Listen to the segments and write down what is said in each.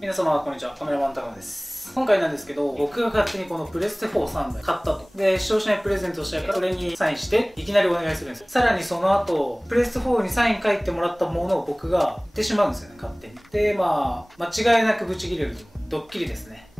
皆様こんにちは。カメラマン高野です。今回なんですけど僕が勝手にこのプレステ43台買ったと。で視聴者にプレゼントしたいからそれにサインしていきなりお願いするんですよ。さらにその後プレステ4にサイン書いてもらったものを僕が言ってしまうんですよね勝手に。でまあ間違いなくブチ切れるドッキリですね。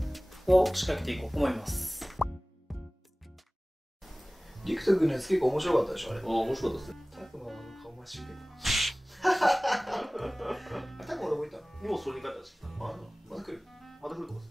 を仕掛けていこうと思います。リクト君のやつ結構面白かったでしょあれ。あ面白かったですねタクのあの顔マジ受けたタクまだ動いた今それに書いたんですけどあまだ来る？また来るとこで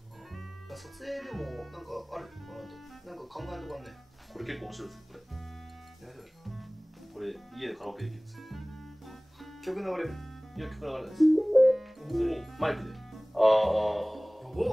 す撮影でもなんかあるこの後なんか考えるとこあんねこれ結構面白いですよこれ。これ家でカラオケできるんですよ。曲流れる？いや曲流れないです。普通にマイクで。あやば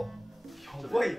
やばいね。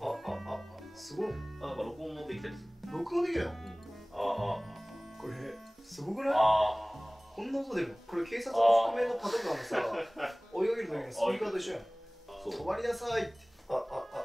あああすごい。あなんか録音もできたりする。録音できるの？あこれすごくない？ああこんな音出るのこれ警察の覆面のパトカーのさ追いかける時のスピーカーと一緒やん。止まりなさいって。ああああ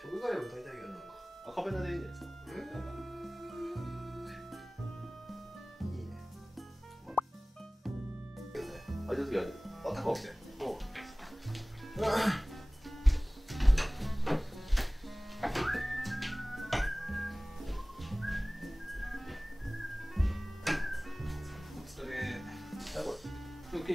曲があれば歌いたいけどなんか。アカペラでいいんじゃないですかいいね。あじゃあ次ある。あタコ来てもそ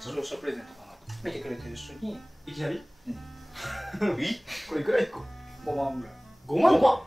視聴者プレゼントかな。見てくれてる人にいきなり？えこれいくら？1個。5万ぐらい。5万？5万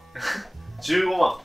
？15万。こ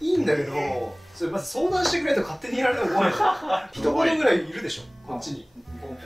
れいいんだけどそれまず相談してくれと勝手にやられても困る一言 ぐらいいるでしょ？こっちに。ごごめん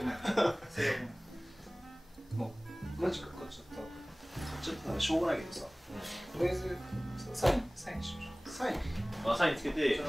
もうマジか。買っちゃった。ちょっとなんかしょうがないけどさ。とりあえずサインサインしましょサイン？あサインつけて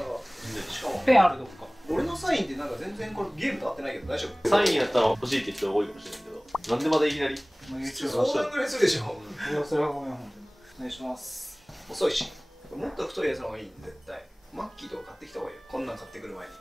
ペンあるどこか。俺のサインってなんか全然これゲームと合ってないけど大丈夫？サインやったら欲しいって人が多いかもしれないけどなんでまだいきなり？もう YouTuber 相談ぐらいするでしょ。いやそれはごめん本当にお願いします。遅いし。もっと太いやつの方がいい絶対。マッキーとか買ってきた方がいいよ。こんなん買ってくる前に。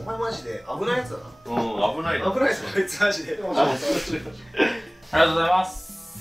お前マジで危ないやつだな。うん危ないな。危ないやつだこいつ。マジで。こあありがとうございます。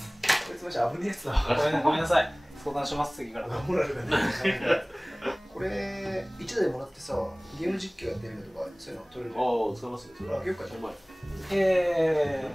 いつマジ危ないやつだ。ごめんなさい相談します次から。モラルがね。これ1台もらってさゲーム実況やってみるとかそういうの撮れるああ使いますねそれあげよ。うかじゃうまいえ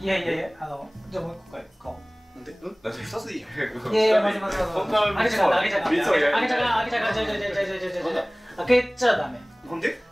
ー、いやいやいやあのじゃあもう一個買おう。なんで？うん？だって2つでいいよいやいや、まずまずまず。そんな開けちゃダメ、開けちゃダメ。三つはや開けちゃダメ、開けちゃダメ、開けちゃダメ、開けちゃダメ、開けちゃダメ。なんで？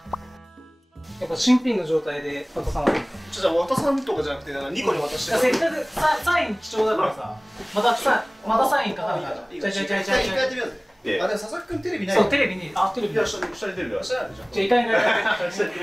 やっぱ新品の状態で渡さない。ちょっと渡さんとかじゃなくてなんか2個に渡してせっかくササイン貴重だからさ、またさ、またサインかかるから。いいじゃじゃじゃじやゃ。ってみようぜ。であでも佐々木君テレビないそう、テレビに、あ、テレビに。いや下に下に出るから下なんでしょじゃあ、いかんいかんい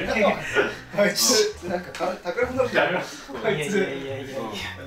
かんいかん。あいつなんかか企んだみたいな。あいついやいやいやい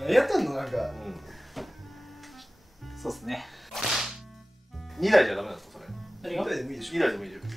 やいや。ってんのなんかそうっすね。2台じゃダメなんですかそれ。何が？1台でもいいでし2台でもいいじゃんで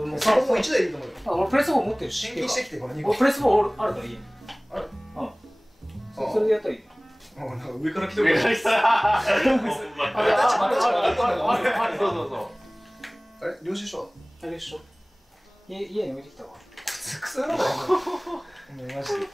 ももうょそれもさ、1台でいいと思うよ。あ俺プレス4持ってるし。新品してきてこの2個。俺プレス4あるから家に。ある？うん。そそれでやったらいい。なんか上から来てる。上から来た。らあれ、あれ、あれ、あれ、あれ、そうそうそあれ領収書。あれでしょ家家に置いてきたわ。くそやろマジで。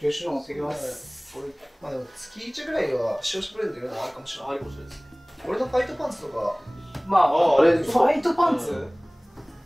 領収書持ってきます。俺まあでも月1ぐらいは視聴者プレゼントいるのあるかもしれない。うありかもしれない。ですね俺のファイトパンツとか。まあ、ああれファイトパンツ、うん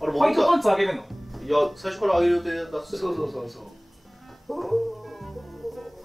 あれファイトパンツあげるの？いや最初からあげる予定だったそうそうそうそう。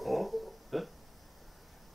おえ？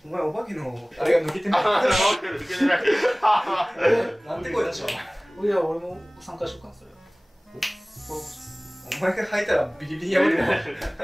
お前お化けのあれが抜けてない。あ 抜けてない。なんて声出した？いや、俺も参加しようかな、それ。お前が履いたらビリビリやめるよいや、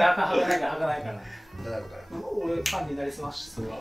はかないから、はかないから。なるから。俺、ファンになりすまし、それは。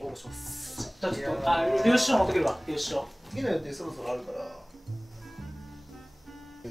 応募します。じゃあ、ちょっと、あ、領収書持ってくるわ、領収書。次の予定そろそろあるから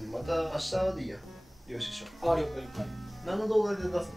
うんまた明日でいいや領収書あ、了解了解。何の動画で出すのそれ？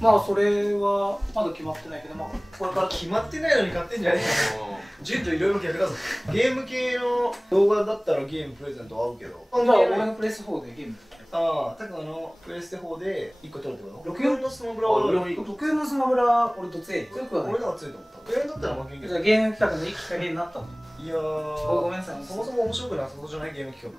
まあ、それは、まだ決まってないけど、まあ、これから決まってないのに買ってんじゃねえよ順序いろいろ逆だぞゲーム系の動画だったらゲームプレゼントは合うけどじゃあ、俺のプレス4でゲーム。ああ、たくあのプレステ4で1個取るってこと64のスマブラあは64いいかも特有のスマブラ、俺と強い。強くはない俺。のが強いと思った。俺のだったら負けんけどじゃあ、ゲーム企画のいいきっかけになったの？いいやー。ごめんなさい。そもそも面白くなさそうじゃないゲーム企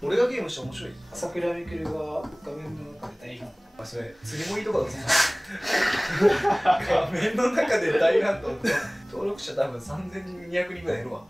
画。俺がゲームして面白い？朝倉未来が画面の中で大反あそれ。釣りもいいとこだぞ画面の中で大乱闘登録者多分3200人ぐらいいるわ。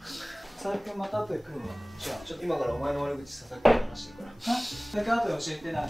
佐々木君また後で来るわ。じゃあちょっと今からお前の悪口佐々木に話してるから。佐々木後で教えてな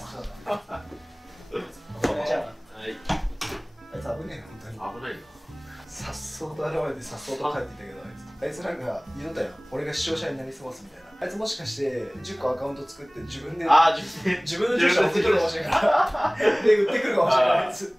さっそうと現れてさっそうと帰ってたけどあいつあいつなんか言うたよ俺が視聴者になりすますみたいな。あいつもしかして10個アカウント作って自分でああ自分で自分の住所送ってくるかもしれないから。で売ってくるかもしれないあいつ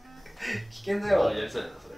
危険だよ。あやりそうやなそれ。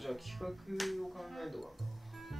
じゃあ企画を考えるとかな。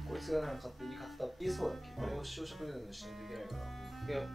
こいつがなんか勝手に買った PS4 だっけ？あれを視聴者プレゼントしないといけないから。いや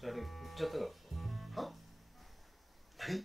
じゃああれ売っちゃったから。は？いはい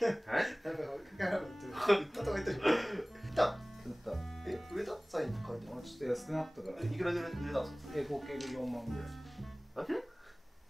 なんかってる売ったとか言ったじゃん売った売ったえ売れたサイン書いてもうちょっと安くなったから。いくらで売れたんですかえ合計で4万ぐらい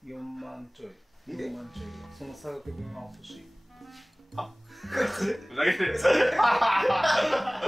4万ちょい見て4万ちょいその差額分は欲しい投げてる それは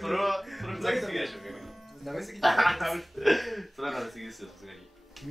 それは投げすぎでしょ逆に。舐めすぎたそれは投げすぎですよさすがに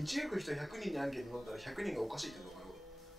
道行く人100人にアンケート取ったら100人がおかしいってどうかこれ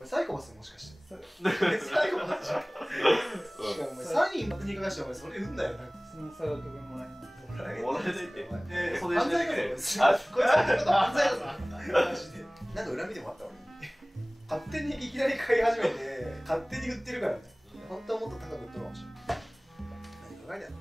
サイコパスもしかして。サイコパスじゃん。しかもお前サイン確認かしてお前それ言うんだよなその差額もらえないもらえないって犯罪だぞこいつあこいつやったこと犯罪だぞマジでなんか恨みでもあった俺に勝手にいきなり買い始めて勝手に売ってるからね本当はもっと高く売ってるかもしれない何考えてんの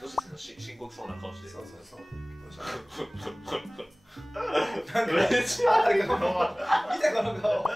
どうしてそのし深刻そうな顔してそうそうそうなんかあたかも見たこの顔あ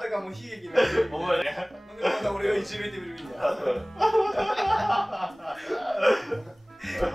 たかも悲劇のお前ねなんで？また俺をいじめてみるみたいな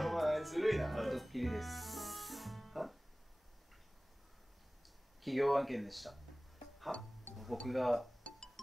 お前ずるいなドッキリで？す企業案件で？したは僕が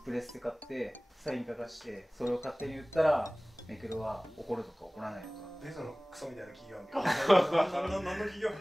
プレステ買ってサイン書かしてそれを勝手に売ったらメクロは怒るとか怒らないとかねそのクソみたいな企業案件 何の企業案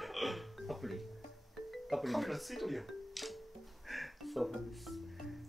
アプリ。アプリ件カメラついとるやん。そうなんです。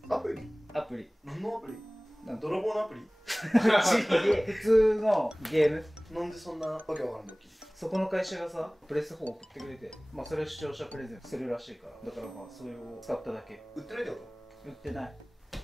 アプリ？アプリ。何のアプリ？なん泥棒のアプリ？普通のゲーム。なんでそんなわけわからんドッキリそこの会社がさプレス4送ってくれてまあそれを視聴者プレゼントするらしいから。だからまあそれを使っただけ。売ってないってこ売ってない。と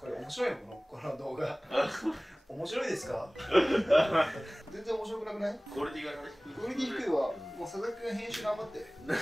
これ面白いのこのこの動画 面白いですか？全然面白くなくない？クオリティがね。クオリティ低いわ。もう佐々木君編集頑張って。めち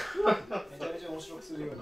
ゃめちゃ面白くするように。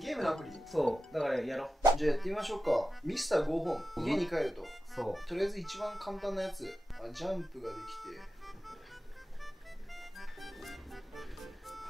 ゲームのアプリ？そう。だからやろじゃあやってみましょうか。ミスターゴーホーム。家に帰ると。う。そとりあえず一番簡単なやつ。あジャンプができて。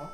は？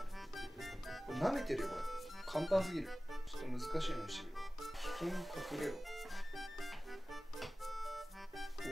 これ舐めてるよこれ。簡単すぎる。ちょっと難しいのにしてみるわ。危険隠れろ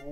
お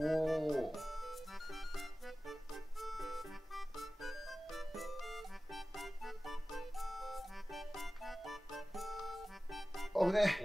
お危ね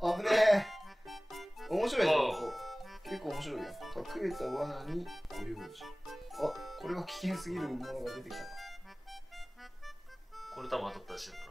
お 危ねえ。面白い結構面白いよ隠れた罠にご用心あこれは危険すぎるものが出てきたな。これ多分当たったりしてるか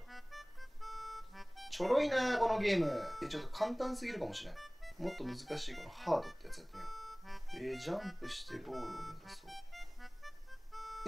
ちょろいなこのゲーム。えちょっと簡単すぎるかもしれないもっと難しいこのハードってやつやってみよう。えー、ジャンプしてゴールを目指そう。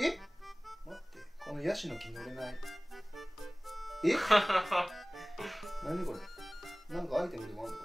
え？待って。このヤシの木乗れない。え？何これ？なんかアイテムでもあるのか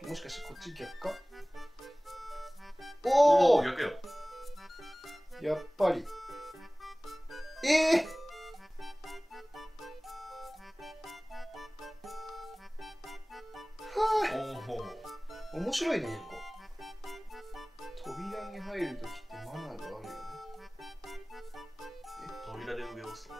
これもしかしてこっち逆か？なおお逆よやっぱり。えー、面白いね結構扉に入るときってマナーがあるよね。扉で上を押すと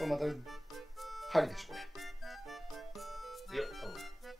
これまた針でしょこれ。いや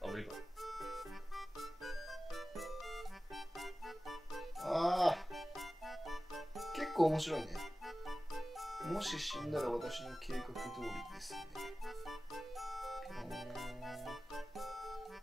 多分アメリカああ結構構面白いね。もし死んだら私の計画通りですね。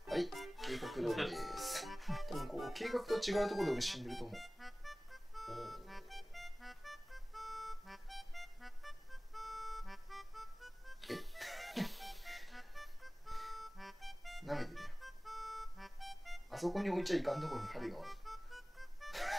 はい計画通りです。多分こう計画と違うところで俺死んでると思うあそこに置いちゃいかんところに針があ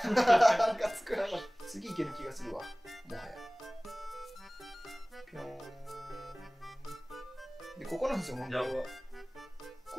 る。なんか少な次いける気がするわ。もはや。ぴょーん。でここなんですよ問題はこ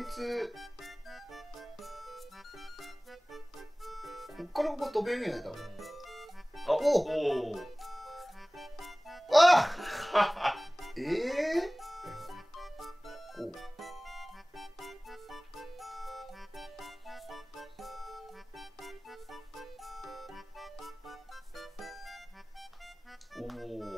いつこっからここ飛べるんやない多分あおおおあえ えー、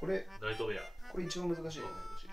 これナイトウェア。これ一番難しいよね。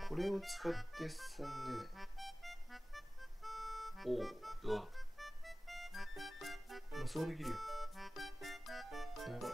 これを使って進んでね。おおすごい無双できるよ。やばい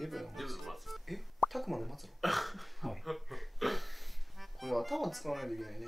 デブのデブのまずえ？タクマの松野 はい。これ頭使わないといけないね。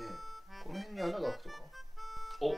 この辺に穴が開くとか？お。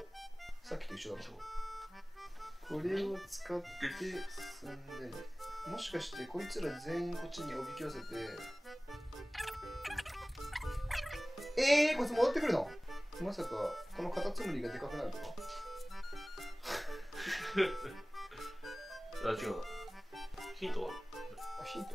さっきと一緒だこれを使って進んでねもしかしてこいつら全員こっちにおびき寄せてえー、こいつ戻ってくるの？まさかこのカタツムリがでかくなるとか あ違う。ヒントは？あヒント？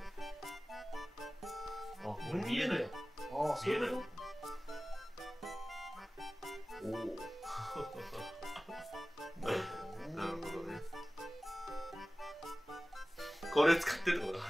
あこれ見えない。ああそういうこおお これ使ってるってこと？だ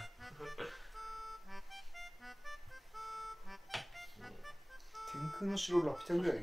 天空の城ラピュタぐらい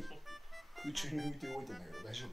空中に浮いて動いてんだけど大丈夫？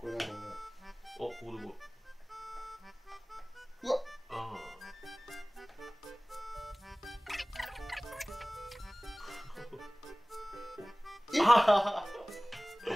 これなんかもう。おここでこ？うわ！あえ？あ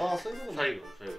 ああそういうことね。最後の最後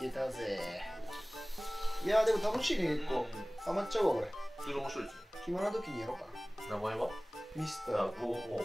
けたぜ。いやーでも楽しいね結構。ハマっちゃうわこれそれ面白いですね暇な時にやろうかな。名前は？ミスター。あゴーホーム。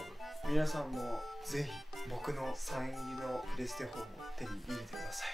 皆さんもぜひ僕のサイン入りのプレステ4を手に入れてくださ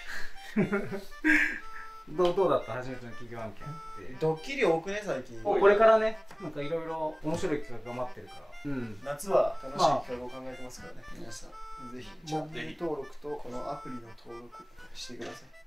どうどうだった？初めての企業案件って。いドッキリ多くね最近。これからね。なんかいろいろ面白い企画が待ってるから。うん。夏は楽しい企画を考えてますからね、皆さん。ぜひ。チャンネル登録とこのアプリの登録してください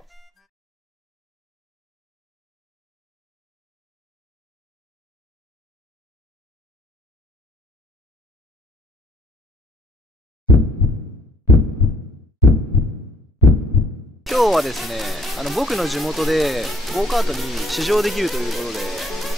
今日はですねあの僕の地元でゴーカートに試乗できるということで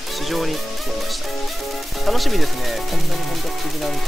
試乗に来てみました。楽しみですね。こんなに本格的な道で、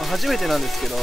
まあ、初めてなんですけどこ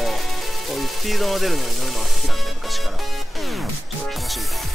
ういうスピードの出るのに乗るのが好きなんで昔から。ちょっと楽しみです。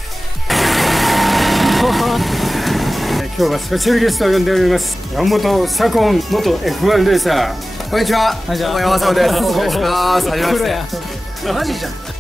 ね今日はスペシャルゲストを呼んでおります。山本左近元 F1 レーサー。こんにちは。こんにちは。山沢です。お願いします。はじめまして。マジじゃん